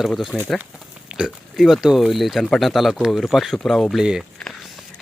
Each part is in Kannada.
ನೋಡ್ತಾ ಇರ್ಬೋದು ಸ್ನೇಹಿತರೆ. ಇವತ್ತು ಇಲ್ಲಿ ಚನ್ನಪಟ್ಟಣ ತಾಲೂಕು ವಿರೂಪಾಕ್ಷಪುರ ಹೋಬಳಿ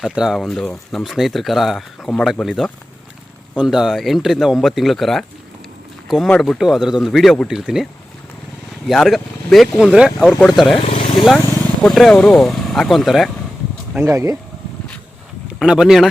ಹತ್ರ ಒಂದು ನಮ್ಮ ಸ್ನೇಹಿತರ ಕರ ಕೊಂಬಾಡಕ್ಕೆ ಬಂದಿದ್ದು. ಒಂದು ಎಂಟರಿಂದ ಒಂಬತ್ತು ತಿಂಗಳು ಕರ ಕೊಂಬಾಡ್ಬಿಟ್ಟು ಅದರದ್ದೊಂದು ವೀಡಿಯೋ ಬಿಟ್ಟಿರ್ತೀನಿ. ಯಾರಿಗ ಬೇಕು ಅಂದರೆ ಅವ್ರು ಕೊಡ್ತಾರೆ ಇಲ್ಲ ಕೊಟ್ಟರೆ ಅವರು ಹಾಕೊತಾರೆ. ಹಂಗಾಗಿ ಅಣ್ಣ ಬನ್ನಿ ಅಣ್ಣ.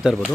ನೋಡ್ತಾ ಇರ್ಬೋದು.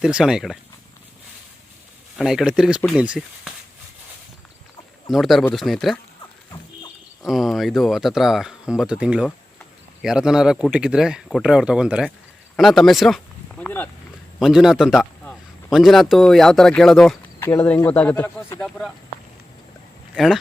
ತಿರ್ಗಿಸೋಣ ಈ ಕಡೆ. ಅಣ್ಣ ಈ ಕಡೆ ತಿರುಗಿಸ್ಬಿಟ್ಟು ನಿಲ್ಲಿಸಿ ನೋಡ್ತಾ ಇರ್ಬೋದು ಸ್ನೇಹಿತರೆ. ಇದು ಹತ್ತತ್ರ ಒಂಬತ್ತು ತಿಂಗಳು. ಯಾರತನಾರ ಕೂಟಕ್ಕಿದ್ರೆ ಕೊಟ್ಟರೆ ಅವ್ರು ತೊಗೊತಾರೆ. ಅಣ್ಣ ತಮ್ಮ ಹೆಸರು? ಮಂಜುನಾಥ್. ಮಂಜುನಾಥ್ ಅಂತ. ಮಂಜುನಾಥ್ ಯಾವ ಥರ ಕೇಳೋದು? ಕೇಳಿದ್ರೆ ಹೆಂಗೆ ಗೊತ್ತಾಗುತ್ತೆ? ಅಣ್ಣ?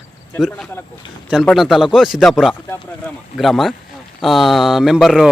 ಚನ್ನಪಟ್ಟಣ ತಾಲೂಕು. ಸಿದ್ದಾಪುರ ಗ್ರಾಮ. ಮೆಂಬರು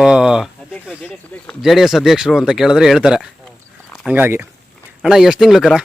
ಜೆ ಡಿ ಎಸ್ ಅಧ್ಯಕ್ಷರು ಅಂತ ಕೇಳಿದ್ರೆ ಹೇಳ್ತಾರೆ. ಹಂಗಾಗಿ. ಅಣ್ಣ ಎಷ್ಟು ತಿಂಗಳು ಕರ?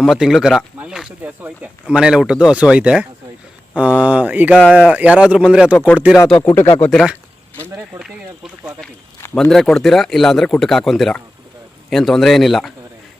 ಒಂಬತ್ತು ತಿಂಗಳ ಕರ. ಮನೇಲಿ ಹುಟ್ಟಿದ್ದು ಹಸು ಐತೆ. ಈಗ ಯಾರಾದರೂ ಬಂದರೆ ಅಥವಾ ಕೊಡ್ತೀರಾ ಅಥವಾ ಕೂಟಕ್ಕೆ ಹಾಕೋತೀರಾ? ಬಂದರೆ ಕೊಡ್ತೀರಾ ಇಲ್ಲ ಅಂದರೆ ಕೂಟಕ್ಕೆ ಹಾಕೊತೀರಾ? ಏನು ತೊಂದರೆ ಏನಿಲ್ಲ.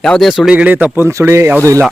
ಯಾವುದೇ ಸುಳಿ ಗಿಳಿ ತಪ್ಪುನ್ ಸುಳಿ ಯಾವುದೂ ಇಲ್ಲ.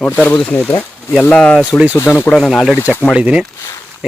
ನೋಡ್ತಾ ಇರ್ಬೋದು ಸ್ನೇಹಿತರೆ, ಎಲ್ಲ ಸುಳಿ ಸುದ್ದನೂ ಕೂಡ ನಾನು ಆಲ್ರೆಡಿ ಚೆಕ್ ಮಾಡಿದ್ದೀನಿ.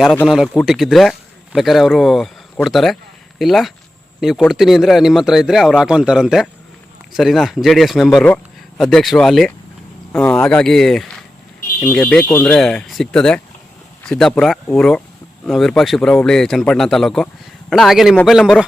ಯಾರ ಕೂಟಿಕ್ಕಿದ್ರೆ ಬೇಕಾದ್ರೆ ಅವರು ಕೊಡ್ತಾರೆ. ಇಲ್ಲ, ನೀವು ಕೊಡ್ತೀನಿ ಅಂದರೆ ನಿಮ್ಮ ಹತ್ರ ಇದ್ದರೆ ಅವ್ರು ಹಾಕೊತಾರಂತೆ. ಸರಿನಾ? ಜೆ ಡಿ ಎಸ್ ಮೆಂಬರು ಅಧ್ಯಕ್ಷರು ಅಲ್ಲಿ. ಹಾಗಾಗಿ ನಿಮಗೆ ಬೇಕು ಅಂದರೆ ಸಿಗ್ತದೆ. ಸಿದ್ದಾಪುರ ಊರು ವಿರೂಪಾಕ್ಷಿಪುರ, ಹೋಬಳಿ, ಚನ್ನಪಟ್ಟಣ ತಾಲೂಕು. ಅಣ್ಣ, ಹಾಗೆ ನಿಮ್ಮ mobile number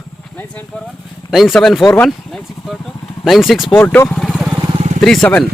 nine seven four one nine six four two, three seven.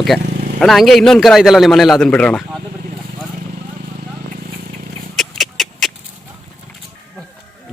Okay. ಅಣ್ಣ, ಹಂಗೆ ಇನ್ನೊಂದು ಕರ ಇದೆಲ್ಲ ನಿಮ್ಮ ಮನೇಲಿ ಅದನ್ನು ಬಿಡ್ತೀನಿ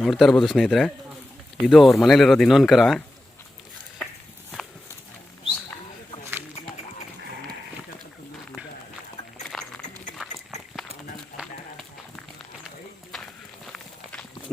ನೋಡ್ತಾ ಇರ್ಬೋದು ಸ್ನೇಹಿತರೆ, ಇದು ಅವ್ರ ಮನೇಲಿರೋದು ಇನ್ನೊಂದು ಕರ.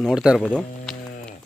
ನೋಡ್ತಾ ಇರ್ಬೋದು,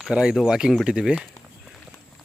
ಕರ ಇದು ವಾಕಿಂಗ್ ಬಿಟ್ಟಿದ್ದೀವಿ.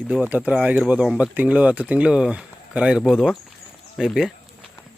ಇದು ಹತ್ತತ್ರ ಆಗಿರ್ಬೋದು, ಒಂಬತ್ತು ತಿಂಗಳು, ಹತ್ತು ತಿಂಗಳು ಕರ ಇರ್ಬೋದು ಮೇ ಬಿ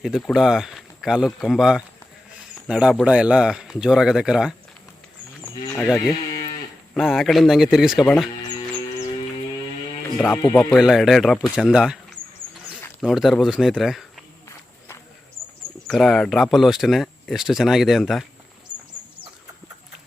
ಇದು ಕೂಡ ಕಾಲು ಕಂಬ, ನಡ ಬುಡ ಎಲ್ಲ ಜೋರಾಗದೆ ಕರ. ಹಾಗಾಗಿ ಅಣ್ಣ ಆ ಕಡೆಯಿಂದ ಹಂಗೆ ತಿರುಗಿಸ್ಕೊಬೋಣ. ಡ್ರಾಪು ಬಾಪು ಎಲ್ಲ ಎಡೆ ಡ್ರಾಪು ಚಂದ. ನೋಡ್ತಾ ಇರ್ಬೋದು ಸ್ನೇಹಿತರೆ. ಕರ ಡ್ರಾಪಲ್ಲೂ ಅಷ್ಟೇ ಎಷ್ಟು ಚೆನ್ನಾಗಿದೆ ಅಂತ.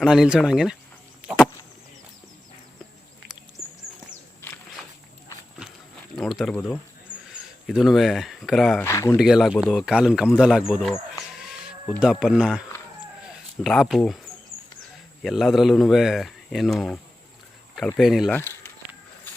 ಅಣ್ಣ, ನಿಲ್ಸೋಣ ಹಂಗೇನೆ. ನೋಡ್ತಾ ಇರ್ಬೋದು. ಇದೂ ಕರ ಗುಂಡಿಗೆಲಾಗ್ಬೋದು ಕಾಲಿನ ಕಂಬದಲ್ಲಾಗ್ಬೋದು ಉದ್ದ ಪನ್ನ ಡ್ರಾಪು ಎಲ್ಲದರಲ್ಲೂ ಏನು ಕಳಪೆ ಏನಿಲ್ಲ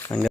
ಹಂಗೆ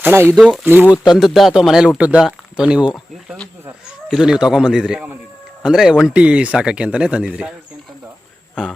ಅಣ್ಣ ಇದು ನೀವು ತಂದದ್ದ ಅಥವಾ ಮನೇಲಿ ಹುಟ್ಟದ್ದ ಅಥವಾ ನೀವು ಇದು ನೀವು ತೊಗೊಂಬಂದಿದ್ರಿ. ಅಂದರೆ ಒಂಟಿ ಸಾಕಕ್ಕೆ ಅಂತಲೇ ತಂದಿದ್ರಿ. ಹಾಂ.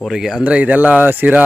ಊರಿಗೆ ಅಂದರೆ ಇದೆಲ್ಲ ಸಿರಾ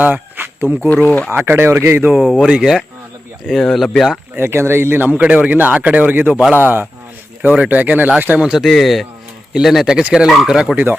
ತುಮಕೂರು ಆ ಕಡೆಯವ್ರಿಗೆ ಇದು ಊರಿಗೆ. ಲಭ್ಯ. ಯಾಕೆಂದರೆ ಇಲ್ಲಿ ನಮ್ಮ ಕಡೆಯವ್ರಿಗಿನ್ನ ಆ ಕಡೆಯವ್ರಿಗೆ ಇದು ಭಾಳ ಫೇವ್ರೇಟು ಯಾಕೆಂದರೆ ಲಾಸ್ಟ್ ಟೈಮ್ ಒಂದು ಸತಿ ಇಲ್ಲೇನೆ ತೆಗಸ್ಕೆರೆಯಲ್ಲಿ ಒಂದು ಕರ ಕೊಟ್ಟಿದ್ದೋ.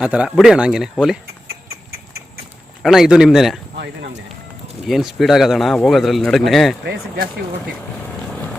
ಆ ಥರ. ಬಿಡಿ ಅಣ್ಣ ಹಂಗೇನೆ. ಹೋಲಿ. ಅಣ್ಣ ಇದು ನಿಮ್ಮದೇನೆ ಏನು ಸ್ಪೀಡ್ ಆಗದಣ್ಣ? ಹೋಗೋದ್ರಲ್ಲಿ ನಡಗ್ನೆ.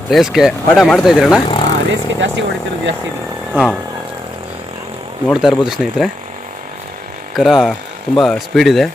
ರೇಸ್ಗೆ ಪಾಠ ಮಾಡ್ತಾ ಇದ್ದೀರಣ್ಣ ಹಾಂ ಇಲ್ಲ. ನೋಡ್ತಾ ಇರ್ಬೋದು ಸ್ನೇಹಿತರೆ. ಕರ ತುಂಬ ಸ್ಪೀಡ್ ಇದೆ.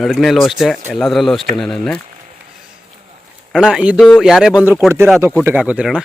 ನಡಗ್ನೇಲೂ ಅಷ್ಟೇ ಎಲ್ಲದರಲ್ಲೂ ಅಷ್ಟೇ ನೆನ್ನೆ. ಅಣ್ಣ ಇದು ಯಾರೇ ಬಂದರೂ ಕೊಡ್ತೀರಾ ಅಥವಾ ಕೂಟಕ್ಕೆ ಹಾಕೋತೀರಾ ಅಣ್ಣ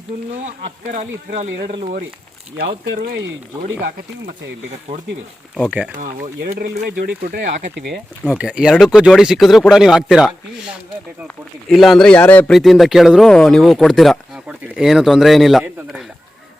ಇದನ್ನು ಹತ್ಕರಲ್ಲಿ ಇತ್ಕರಲ್ಲಿ ಎರಡರಲ್ಲೂ ಓರಿ. ಯಾವ್ದಕ್ಕರೂ ಈ ಜೋಡಿಗೆ ಹಾಕತ್ತೀವಿ ಮತ್ತೆ ಬೇಕಾದ್ರೆ ಕೊಡ್ತೀವಿ. ಓಕೆ. ಹಾ, ಎರಡರಲ್ಲೂ ಜೋಡಿ ಕೊಟ್ರೆ ಹಾಕತ್ತೀವಿ. ಓಕೆ. ಎರಡಕ್ಕೂ ಜೋಡಿ ಸಿಕ್ಕಿದ್ರೂ ಕೂಡ ನೀವು ಹಾಕ್ತೀರಾ? ಹಾಕ್ತೀವಿ ಇಲ್ಲ ಅಂದ್ರೆ ಬೇಕಾದ್ರೆ ಕೊಡ್ತೀವಿ. ಇಲ್ಲ ಅಂದರೆ ಯಾರೇ ಪ್ರೀತಿಯಿಂದ ಕೇಳಿದ್ರು ನೀವು ಕೊಡ್ತೀರಾ? ಹಾಂ ಕೊಡ್ತೀವಿ. ಏನು ತೊಂದರೆ ಏನಿಲ್ಲ. ಏನು ತೊಂದರೆ ಇಲ್ಲ.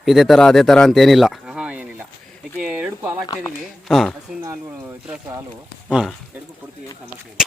ಇದೇ ಥರ ಅದೇ ಥರ ಅಂತ ಏನಿಲ್ಲ ಹಾಂ ಏನಿಲ್ಲ. ಯಾಕೆ ಎರಡಕ್ಕೂ ಹಾಲು ಹಾಕ್ತಾ ಇದೀವಿ. ಹಾಂ. ಹಸುವಿನ ಹಾಲು ಇತರ ಹಾಲು. ಹಾಂ. ಎರಡಕ್ಕೂ ಕೊಡ್ತೀವಿ ಏನು ಸಮಸ್ಯೆ ಇಲ್ಲ.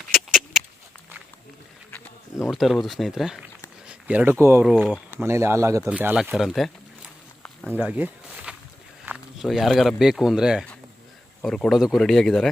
ನೋಡ್ತಾ ಇರ್ಬೋದು ಸ್ನೇಹಿತರೆ. ಎರಡಕ್ಕೂ ಅವರು ಮನೇಲಿ ಹಾಲಾಗತ್ತಂತೆ, ಹಾಲಾಗ್ತಾರಂತೆ. ಹಂಗಾಗಿ ಸೊ ಯಾರಿಗಾರ ಬೇಕು ಅಂದರೆ ಅವರು ಕೊಡೋದಕ್ಕೂ ರೆಡಿಯಾಗಿದ್ದಾರೆ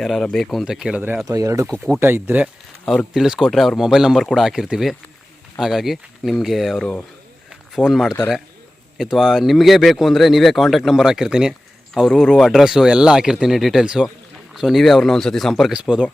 ಯಾರು ಬೇಕು ಅಂತ ಕೇಳಿದ್ರೆ ಅಥವಾ ಎರಡಕ್ಕೂ ಕೂಟ ಇದ್ದರೆ ಅವ್ರಿಗೆ ತಿಳಿಸ್ಕೊಟ್ರೆ ಅವ್ರ ಮೊಬೈಲ್ ನಂಬರ್ ಕೂಡ ಹಾಕಿರ್ತೀವಿ. ಹಾಗಾಗಿ ನಿಮಗೆ ಅವರು ಫೋನ್ ಮಾಡ್ತಾರೆ. ಅಥವಾ ನಿಮಗೆ ಬೇಕು ಅಂದರೆ ನೀವೇ ಕಾಂಟ್ಯಾಕ್ಟ್ ನಂಬರ್ ಹಾಕಿರ್ತೀನಿ. ಅವ್ರ ಊರು ಅಡ್ರೆಸ್ಸು ಎಲ್ಲ ಹಾಕಿರ್ತೀನಿ ಡೀಟೇಲ್ಸು ಸೊ ನೀವೇ ಅವ್ರನ್ನ ಒಂದು ಸತಿ ಸಂಪರ್ಕಿಸ್ಬೋದು.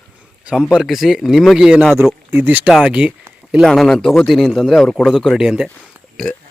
ಸಂಪರ್ಕಿಸಿ ನಿಮಗೆ ಏನಾದರೂ ಇದಿಷ್ಟ ಆಗಿ ಇಲ್ಲ ಅಣ್ಣ ನಾನು ತೊಗೋತೀನಿ ಅಂತಂದರೆ ಅವ್ರು ಕೊಡೋದಕ್ಕೂ ರೆಡಿ ಅಂತೆ.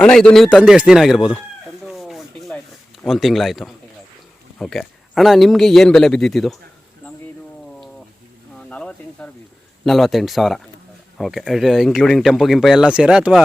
ಅಣ್ಣ ಇದು ನೀವು ತಂದೆ ಎಷ್ಟು ದಿನ ಆಗಿರ್ಬೋದು? ಒಂದು ತಿಂಗಳಾಯ್ತು. ಓಕೆ ಅಣ್ಣ ನಿಮಗೆ ಏನು ಬೆಲೆ ಬಿದ್ದಿತ್ತು ನಲವತ್ತೆಂಟು ಸಾವಿರ ಓಕೆ ಇನ್ಕ್ಲೂಡಿಂಗ್ ಟೆಂಪೋ ಗಿಂಪೋ ಎಲ್ಲ ಸೇರಾ ಅಥವಾ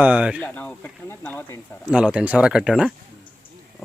ನಲ್ವತ್ತೆಂಟು ಸಾವಿರ. ಕಟ್ಟೋಣ?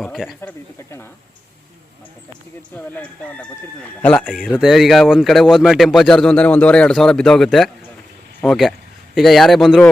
ಓಕೆ ಅಲ್ಲ ಇರುತ್ತೆ. ಈಗ ಒಂದು ಕಡೆ ಹೋದ್ಮೇಲೆ ಟೆಂಪೋ ಚಾರ್ಜ್ ಅಂತಾನೆ ಒಂದೂವರೆ ಎರಡು ಸಾವಿರ ಬಿದ್ದೋಗುತ್ತೆ. ಓಕೆ ಈಗ ಯಾರೇ ಬಂದರೂ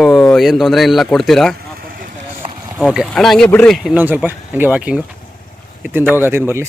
ಏನು ತೊಂದರೆ ಇಲ್ಲ ಕೊಡ್ತೀರಾ? ಓಕೆ ಅಣ್ಣ ಹಂಗೆ ಬಿಡ್ರಿ. ಇನ್ನೊಂದು ಸ್ವಲ್ಪ. ಹಂಗೆ ವಾಕಿಂಗು ಇತ್ತಿಂದ ಹೋಗಿ ಅತ್ತಿಂದ ಬರಲಿ.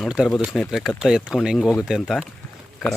ನೋಡ್ತಾ ಇರ್ಬೋದು ಸ್ನೇಹಿತರೆ ಕತ್ತ ಎತ್ಕೊಂಡು ಹೆಂಗೆ ಹೋಗುತ್ತೆ ಅಂತ. ಕರ.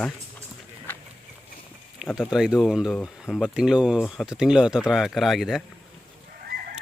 ಹತ್ತತ್ರ ಇದು ಒಂದು ಒಂಬತ್ತು ತಿಂಗಳು ಹತ್ತು ತಿಂಗಳು ಹತ್ತತ್ರ ಕರ ಆಗಿದೆ.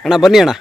ಅಣ್ಣ, ಬನ್ನಿ ಅಣ್ಣ.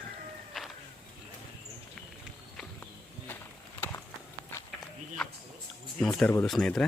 ನೋಡ್ತಾ ಇರ್ಬೋದು ಸ್ನೇಹಿತರೆ,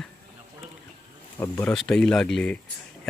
ಅದು ಬರೋ ಸ್ಟೈಲ್ ಆಗಲಿ,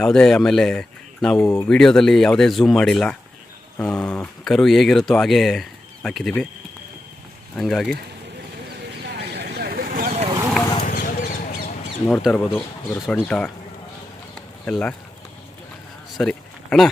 ಯಾವುದೇ ಆಮೇಲೆ ನಾವು ವಿಡಿಯೋದಲ್ಲಿ ಯಾವುದೇ ಝೂಮ್ ಮಾಡಿಲ್ಲ ಕರು ಹೇಗಿರುತ್ತೋ ಹಾಗೇ ಹಾಕಿದ್ದೀವಿ. ಹಂಗಾಗಿ ನೋಡ್ತಾ ಇರ್ಬೋದು ಅದರ ಸೊಂಟ ಎಲ್ಲ. ಸರಿ, ಅಣ್ಣ.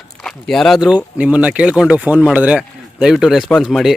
ಯಾರಾದರೂ ನಿಮ್ಮನ್ನು ಕೇಳಿಕೊಂಡು ಫೋನ್ ಮಾಡಿದ್ರೆ ದಯವಿಟ್ಟು ರೆಸ್ಪಾನ್ಸ್ ಮಾಡಿ.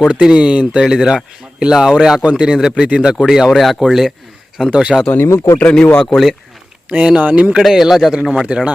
ಕೊಡ್ತೀನಿ ಅಂತ ಹೇಳಿದ್ದೀರಾ? ಇಲ್ಲ ಅವರೇ ಹಾಕೊತೀನಿ ಅಂದರೆ ಪ್ರೀತಿಯಿಂದ ಕೊಡಿ ಅವರೇ ಹಾಕ್ಕೊಳ್ಳಿ ಸಂತೋಷ ಅಥವಾ ನಿಮಗೆ ಕೊಟ್ಟರೆ ನೀವು ಹಾಕ್ಕೊಳ್ಳಿ ಏನು ನಿಮ್ಮ ಕಡೆ ಎಲ್ಲ ಜಾತ್ರೆನೂ ಮಾಡ್ತೀರಣ್ಣ?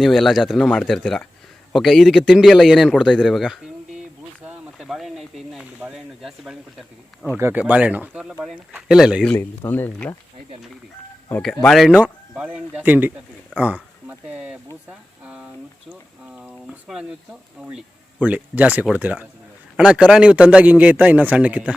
ನೀವು ಎಲ್ಲ ಜಾತ್ರೆನೂ ಮಾಡ್ತಿರ್ತೀರ? ಓಕೆ ಇದಕ್ಕೆ ತಿಂಡಿ ಎಲ್ಲ ಏನೇನು ಕೊಡ್ತಾ ಇದ್ದೀರಿ ಇವಾಗ? ಓಕೆ ಓಕೆ ಬಾಳೆಹಣ್ಣು ಇಲ್ಲ ಇಲ್ಲ ಇರಲಿ ಇಲ್ಲಿ ತೊಂದರೆ ಇಲ್ಲ. ಓಕೆ ಬಾಳೆಹಣ್ಣು ತಿಂಡಿ. ಹಾಂ. ನುಚ್ಚು ಮುಸ್ಕೊಳ ನುಚ್ಚು ಉಳ್ಳಿ ಉಳ್ಳಿ ಜಾಸ್ತಿ ಕೊಡ್ತೀರಾ? ಅಣ್ಣ ಕರ ನೀವು ತಂದಾಗ ಹಿಂಗೆ ಇತ್ತಾ ಇನ್ನೂ ಸಣ್ಣಕ್ಕಿತ್ತ?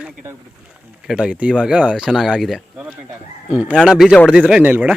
ಕೆಟ್ಟಾಗಿತ್ತು. ಇವಾಗ ಚೆನ್ನಾಗಾಗಿದೆ. ಹ್ಞೂ ಅಣ್ಣ ಬೀಜ ಹೊಡೆದಿದ್ರೆ ಇನ್ನೂ ಇಲ್ಬೇಡ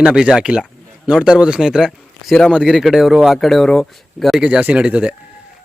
ಇನ್ನೂ. ಬೀಜ ಹಾಕಿಲ್ಲ. ನೋಡ್ತಾ ಇರ್ಬೋದು ಸ್ನೇಹಿತರೆ ಸಿರಾ ಮಧುಗಿರಿ ಕಡೆಯವರು ಆ ಕಡೆಯವರು ಗಾರಿಗೆ ಜಾಸ್ತಿ ನಡೀತದೆ.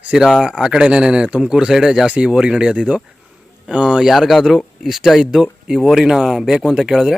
ಸಿರಾ ಆ ಕಡೆನೇ ತುಮಕೂರು ಸೈಡೇ ಜಾಸ್ತಿ ಈ ಓರಿ ನಡೆಯೋದು ಇದು. ಯಾರಿಗಾದರೂ ಇಷ್ಟ ಇದ್ದು ಈ ಓರಿನ ಬೇಕು ಅಂತ ಕೇಳಿದ್ರೆ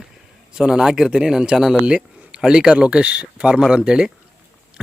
ಸೊ ನಾನು ಹಾಕಿರ್ತೀನಿ ನನ್ನ ಚಾನಲಲ್ಲಿ ಹಳ್ಳಿಕಾರ್ ಲೋಕೇಶ್ ಫಾರ್ಮರ್ ಅಂತೇಳಿ.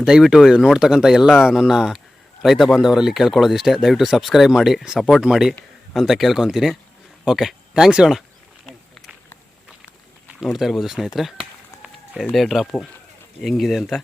ದಯವಿಟ್ಟು ನೋಡ್ತಕ್ಕಂಥ ಎಲ್ಲ ನನ್ನ ರೈತ ಬಾಂಧವರಲ್ಲಿ ಕೇಳ್ಕೊಳ್ಳೋದಿಷ್ಟೇ. ದಯವಿಟ್ಟು ಸಬ್ಸ್ಕ್ರೈಬ್ ಮಾಡಿ ಸಪೋರ್ಟ್ ಮಾಡಿ ಅಂತ ಕೇಳ್ಕೊತೀನಿ. ಓಕೆ ಥ್ಯಾಂಕ್ಸ್ ಅಣ್ಣ ನೋಡ್ತಾ ಇರ್ಬೋದು ಸ್ನೇಹಿತರೆ, ಎರಡೇ ಡ್ರಾಪು ಹೆಂಗಿದೆ ಅಂತ.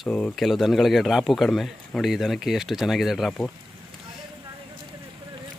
ಸೊ ಕೆಲವು ದನಗಳಿಗೆ ಡ್ರಾಪು ಕಡಿಮೆ. ನೋಡಿ ಈ ದನಕ್ಕೆ ಎಷ್ಟು ಚೆನ್ನಾಗಿದೆ ಡ್ರಾಪು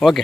ಓಕೆ